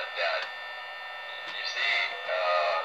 and dead. You see, uh,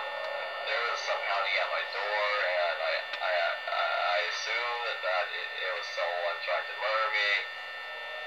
there was some pounding at my door, and I, I, I assume that, that it, it was someone trying to murder me.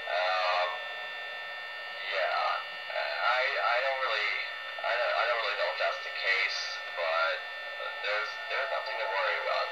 Um, yeah, I, I don't really, I don't, I don't really know if that's the case, but there's, there's nothing to worry about.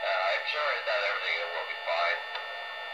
Uh, I'm sure that everything will be fine.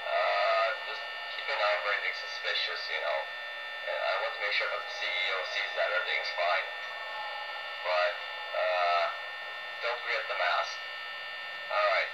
Uh, just keep an eye for anything suspicious, you know sure that the CEO sees that everything's fine. But uh, don't forget the mask. All right,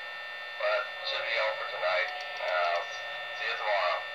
but should be all for tonight. Uh, see you tomorrow.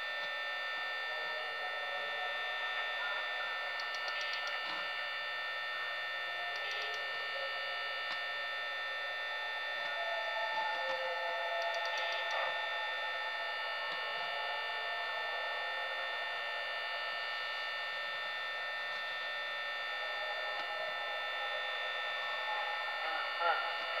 Bye.